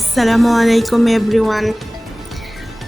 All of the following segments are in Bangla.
আসসালামু আলাইকুম, এভরিওয়ান।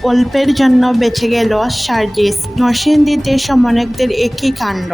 অল্পের জন্য বেঁচে গেল সার্জিস। নরসিংদীতে সমন্বয়কদের একই কাণ্ড।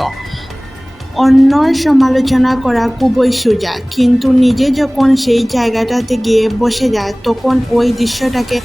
অন্য সমালোচনা করা খুবই সোজা, কিন্তু নিজে যখন সেই জায়গাটাতে গিয়ে বসে যায়, তখন ওই দৃশ্যটাকে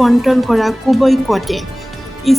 কন্ট্রোল করা খুবই কঠিন।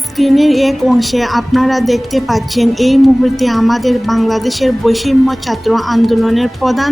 স্ক্রিনের এক অংশে আপনারা দেখতে পাচ্ছেন, এই মুহূর্তে আমাদের বাংলাদেশের বৈষম্য ছাত্র আন্দোলনের প্রধান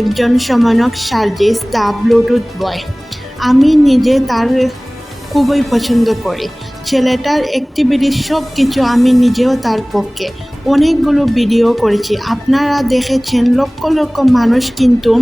একজন সমন্বয়ক সার্জিস দ্য ব্লুটুথ বয়। আমি নিজে তার খুবই পছন্দ করি। ছেলেটার অ্যাক্টিভিটি সব কিছু আমি নিজেও তার পক্ষে। অনেকগুলো ভিডিও করেছি। আপনারা দেখেছেন লক্ষ লক্ষ মানুষ কিন্তু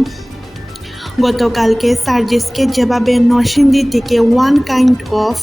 গতকালকে সার্জিসকে যেভাবে নরসিংদী থেকে ওয়ান কাইন্ড অফ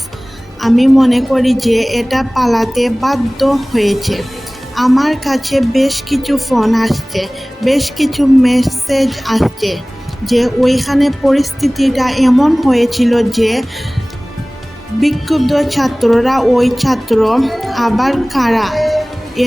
আমি মনে করি যে এটা পালাতে বাধ্য হয়েছে। আমার কাছে বেশ কিছু ফোন আসছে, বেশ কিছু মেসেজ আসছে। যে ওইখানে পরিস্থিতিটা এমন হয়েছিল যে বিক্ষুব্ধ ছাত্ররা, ওই ছাত্র আবার কারা?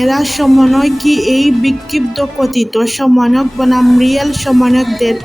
এরা সমন্বয় কি এই বিক্ষিপ্ত কথিত সমন্বয়ক বনাম রিয়েল সমন্বয়কদের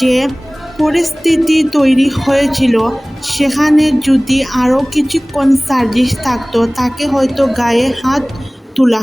যে পরিস্থিতি তৈরি হয়েছিল, সেখানে যদি আরও কিছুক্ষণ সার্জিস থাকতো, তাকে হয়তো গায়ে হাত তোলা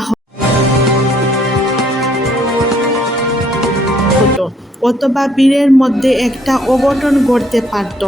অথবা বীরের মধ্যে একটা অঘটন ঘটতে পারত,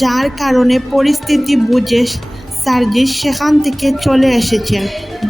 যার কারণে পরিস্থিতি বুঝে সার্জিস সেখান থেকে চলে এসেছেন।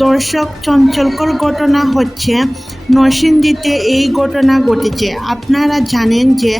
দর্শক, চঞ্চলকর ঘটনা হচ্ছে, নরসিংদীতে এই ঘটনা ঘটেছে। আপনারা জানেন যে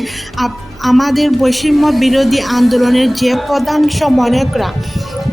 আমাদের বৈষম্য বিরোধী আন্দোলনের যে প্রধান সমন্বয়করা,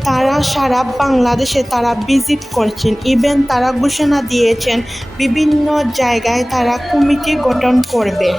তারা সারা বাংলাদেশে তারা ভিজিট করছেন। ইভেন তারা ঘোষণা দিয়েছেন, বিভিন্ন জায়গায় তারা কমিটি গঠন করবে।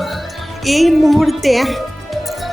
এই মুহূর্তে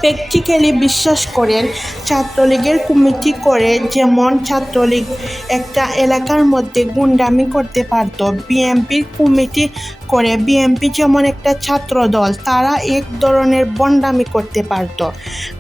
প্র্যাকটিক্যালি বিশ্বাস করেন, ছাত্রলীগের কমিটি করে যেমন ছাত্রলীগ একটা এলাকার মধ্যে গুন্ডামি করতে পারত বিএমপির কমিটি করে বিএমপি যেমন একটা ছাত্র দল তারা এক ধরনের বন্ডামি করতে পারত।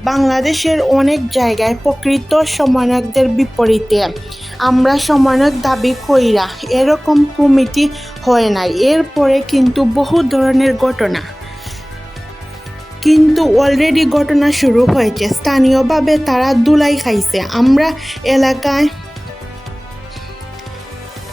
বাংলাদেশের অনেক জায়গায় প্রকৃত সমন্বয়কদের বিপরীতে আমরা সমন্বয়ক দাবি কইরা এরকম কমিটি হয় নাই। এরপরে কিন্তু বহু ধরনের ঘটনা কিন্তু অলরেডি ঘটনা শুরু হয়েছে। স্থানীয়ভাবে তারা দুলাই খাইছে। আমরা এলাকায়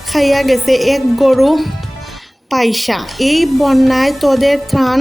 খাইয়া গেছে এক গরু পাইসা। এই বন্যায় তোদের ত্রাণ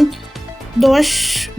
দশ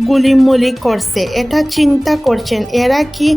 গুলিমুলি করছে। এটা চিন্তা করছেন, এরা কি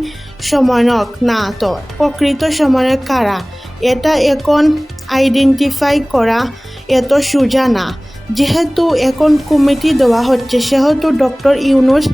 সমন্বয়ক না তো, প্রকৃত সমন্বয়ক কারা? এটা এখন আইডেন্টিফাই করা এত সোজা না। যেহেতু এখন কমিটি দেওয়া হচ্ছে, সেহেতু ডক্টর ইউনুস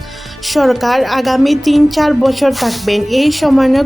সরকার আগামী তিন চার বছর থাকবেন। এই সমন্বয়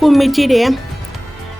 কমিটিরে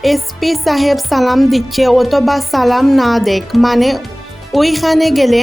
এসপি সাহেব সালাম দিচ্ছে, অথবা সালাম না দেখ মানে ওইখানে গেলে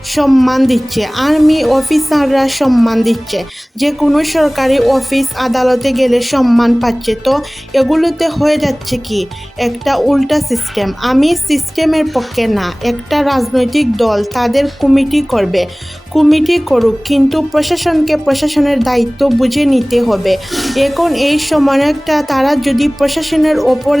সম্মান দিচ্ছে। আর্মি অফিসাররা সম্মান দিচ্ছে। যে কোনো সরকারি অফিস, আদালতে গেলে সম্মান পাচ্ছে। তো এগুলোতে হয়ে যাচ্ছে কি? একটা উল্টা সিস্টেম। আমি সিস্টেমের পক্ষে না, একটা রাজনৈতিক দল তাদের কমিটি করবে। কমিটি করুক, কিন্তু প্রশাসনকে প্রশাসনের দায়িত্ব বুঝে নিতে হবে। এখন এই সময়টা তারা যদি প্রশাসনের ওপর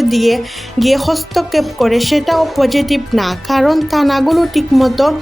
দিয়ে গিয়ে হস্তক্ষেপ করে, সেটাও পজিটিভ না। কারণ থানাগুলো ঠিকমতো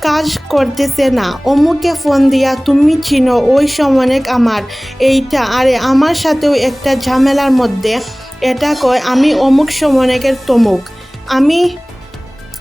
কাজ করতেছে না। অমুকে ফোন দিয়া, তুমি চিনো, ওই সমনেক আমার, এইটা, আরে আমার সাথেও একটা ঝামেলার মধ্যে। এটা কয়, আমি অমুক সমনেকের তমুক। আমি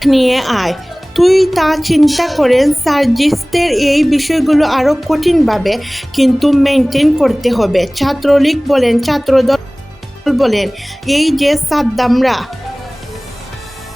নিয়ে আয়। তুই তা চিন্তা করেন সার্জিস্টের এই বিষয়গুলো আরও কঠিনভাবে কিন্তু মেনটেন করতে হবে। ছাত্রলীগ বলেন, ছাত্রদল বলেন, এই যে সাদ্দামরা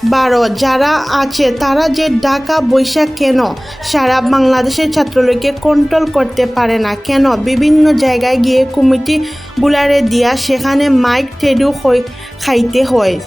বারো, যারা আছে, তারা যে ডাকা বৈশাখ কেন? সারা বাংলাদেশের ছাত্রলীগকে কন্ট্রোল করতে পারে না। কেন? বিভিন্ন জায়গায় গিয়ে কমিটি গুলারে দিয়া সেখানে মাইক টেডু খাইতে হয়।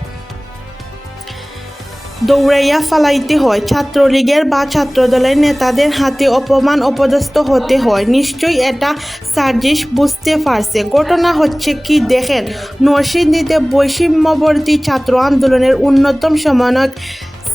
দৌড়াইয়া ফালাইতে হয়। ছাত্রলীগের বা ছাত্রদলের নেতাদের হাতে অপমান, অপদস্থ হতে হয়। নিশ্চয়ই এটা সার্জিস বুঝতে পারছে। ঘটনা হচ্ছে কি, দেখেন, নরসিংদীতে বৈষম্যবর্তী ছাত্র আন্দোলনের অন্যতম সমন্বয়ক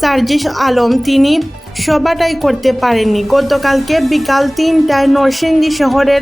সার্জিস আলম, তিনি সভাটাই করতে পারেননি। গতকালকে বিকাল তিনটায় নরসিংদী শহরের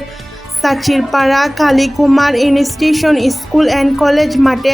Sachirpara, Kalikumar institution school and college মাঠে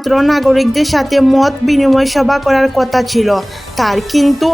ছাত্র নাগরিকদের সাথে মত বিনিময় সভা করার কথা ছিল। তার কিন্তু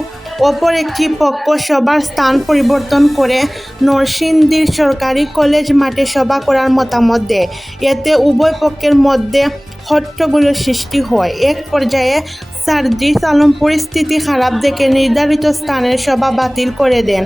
অপর একটি পক্ষ সবার স্থান পরিবর্তন করে নরসিংদীর সরকারি কলেজ মাঠে সভা করার মতামত দেয়। এতে উভয় পক্ষের মধ্যে হট্টগোলের সৃষ্টি হয়। এক পর্যায়ে সার্জিস আলম পরিস্থিতি খারাপ দেখে নির্ধারিত স্থানের সভা বাতিল করে দেন।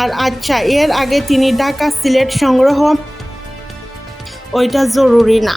আর আচ্ছা এর আগে তিনি ঢাকা সিলেট সংগ্রহ ওইটা জরুরি না।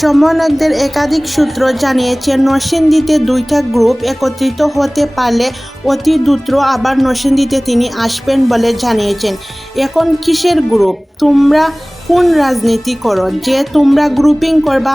সমন্বয়কদের একাধিক সূত্র জানিয়েছে, নরসিংদীতে দুইটা গ্রুপ একত্রিত হতে পারলে অতি দ্রুত আবার নরসিংদীতে তিনি আসবেন বলে জানিয়েছেন। এখন কিসের গ্রুপ? তোমরা কোন রাজনীতি করো? যে তোমরা গ্রুপিং করবা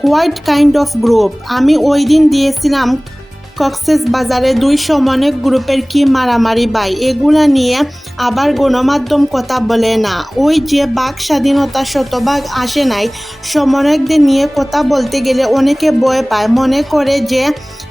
হোয়াইট কাইন্ড অফ গ্রুপ আমি ওই দিন দিয়েছিলাম কক্সেস বাজারে দুই সমন্বয়ক গ্রুপের কি মারামারি বাই? এগুলা নিয়ে আবার গণমাধ্যম কথা বলে না। ওই যে বাক স্বাধীনতা শতভাগ আসে নাই সমন্বয়কদের নিয়ে কথা বলতে গেলে অনেকে ভয় পায়। মনে করে যে,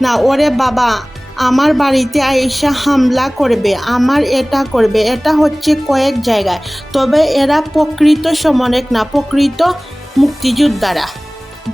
না, ওরে বাবা, আমার বাড়িতে আইসা হামলা করবে, আমার এটা করবে, এটা হচ্ছে কয়েক জায়গায়। তবে এরা প্রকৃত সমনেক না, প্রকৃত মুক্তিযোদ্ধারা।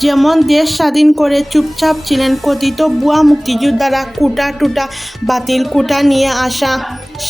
যেমন দেশ স্বাধীন করে চুপচাপ ছিলেন কথিত বুয়া মুক্তিযোদ্ধারা কুটা টুটা বাতিল কুটা নিয়ে আসা।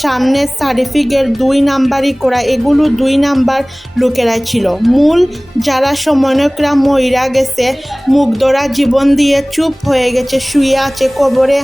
সামনে সার্টিফিকেট দুই নাম্বারই করা, এগুলো দুই নাম্বার লোকেরা ছিল। মূল যারা সমন্বয়করা মহিরা গেছে, মুগ্ধরা জীবন দিয়ে চুপ হয়ে গেছে, শুয়ে আছে কবরে।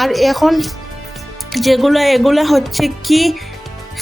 আর এখন যেগুলো, এগুলো হচ্ছে কি?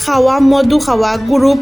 খাওয়া, মধু খাওয়া, গ্রুপ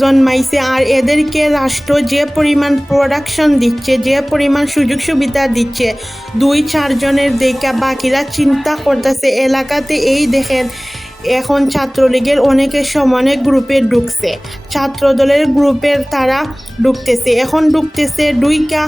জন্মাইছে। আর এদেরকে রাষ্ট্র যে পরিমাণ প্রোডাকশন দিচ্ছে, যে পরিমাণ সুযোগ সুবিধা দিচ্ছে, দুই চারজনের দেখা বাকিরা চিন্তা করতেছে, এলাকাতে এই দেখেন, এখন ছাত্রলীগের অনেকে সমানে গ্রুপে ঢুকছে। ছাত্রদলের গ্রুপের তারা ঢুকতেছে। এখন ঢুকতেছে দুইকা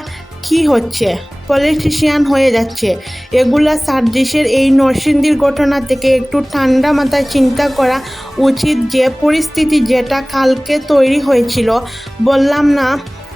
কি হচ্ছে? পলিটিশিয়ান হয়ে যাচ্ছে। এগুলা সার্জিসের এই নরসিংদীর ঘটনা থেকে একটু ঠান্ডা মাথায় চিন্তা করা উচিত যে পরিস্থিতি যেটা কালকে তৈরি হয়েছিল। বললাম না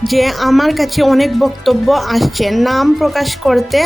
যে আমার কাছে অনেক বক্তব্য আসছে, নাম প্রকাশ করতে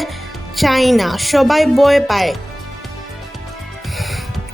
চাই না, সবাই ভয় পায়।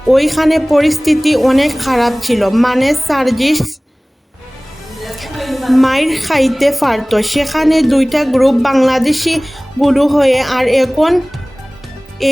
ওইখানে পরিস্থিতি অনেক খারাপ ছিল। মানে সার্জিস মাইর খাইতে পারতো। সেখানে দুইটা গ্রুপ বাংলাদেশি গুরু হয়ে আর এখন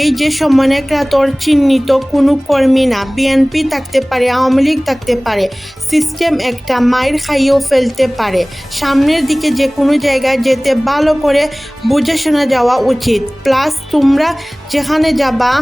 এই যে সমন্বয়করা চিহ্নিত কোনো কর্মী না বিএনপি থাকতে পারে, আওয়ামী লীগ থাকতে পারে, সিস্টেম একটা মায়ের খাইয়েও ফেলতে পারে। সামনের দিকে যে কোনো জায়গায় যেতে ভালো করে বুঝে শোনা যাওয়া উচিত। প্লাস তোমরা যেখানে যাবা,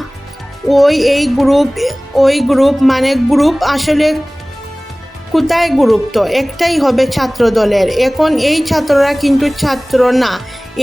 ওই এই গ্রুপ, ওই গ্রুপ মানে গ্রুপ আসলে কোথায় গুরুত্ব? একটাই হবে ছাত্র দলের এখন এই ছাত্ররা কিন্তু ছাত্র না।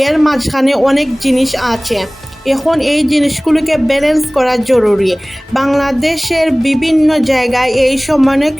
এর মাঝখানে অনেক জিনিস আছে। এখন এই জিনিসগুলোকে ব্যালেন্স করা জরুরি। বাংলাদেশের বিভিন্ন জায়গায় এই সমন্বয়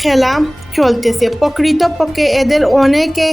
খেলা চলতেছে। প্রকৃতপক্ষে এদের অনেকে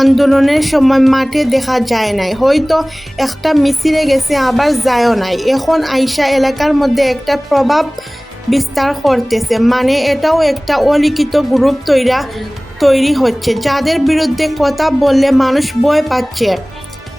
আন্দোলনের সময় মাঠে দেখা যায় নাই। হয়তো একটা মিছিলে গেছে, আবার যায়ও নাই। এখন আইসা এলাকার মধ্যে একটা প্রভাব বিস্তার করতেছে। মানে এটাও একটা অলিখিত গ্রুপ তৈরা, তৈরি হচ্ছে। যাদের বিরুদ্ধে কথা বললে মানুষ ভয় পাচ্ছে।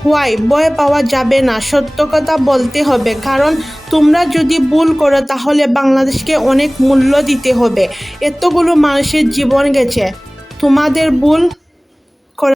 হোয়াই, ভয় পাওয়া যাবে না। সত্য কথা বলতে হবে। কারণ তোমরা যদি ভুল করো, তাহলে বাংলাদেশকে অনেক মূল্য দিতে হবে। এতগুলো মানুষের জীবন গেছে। তোমাদের ভুল